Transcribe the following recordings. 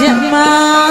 Jamar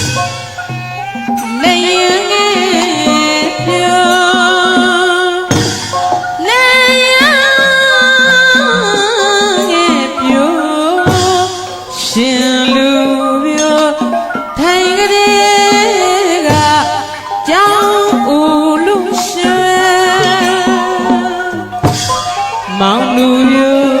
mão nuôi yêu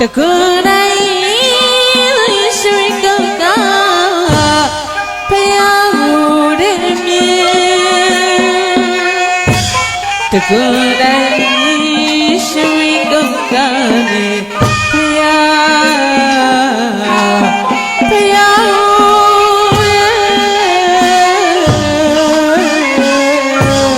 တကူတိုင်းရှိကောကဖယားဟူတဲ့မြေတကူ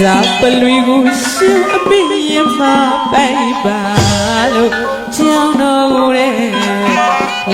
စာပလွေကိုရှင်အပိရင်မှာပိုက်ပါလို့ချောင်းတော်ကိုလေ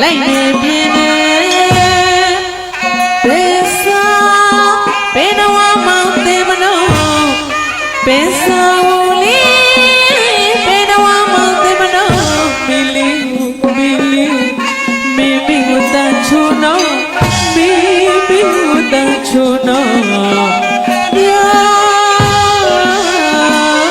လိုက်နေပြင်းနေ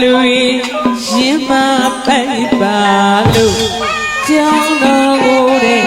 လူရင်မပိုက်ပါလို့ကြောင်းတော်ကိုတဲ့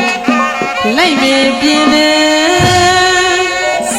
လိုက်မြေပြင်းတယ်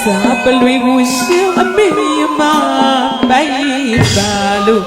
စာပလူကိုရှင်အမေမပိုက်ပါလို့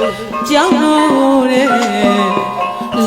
ကြောင်းတော်တဲ့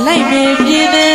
လိုက်မြေပြင်းတယ်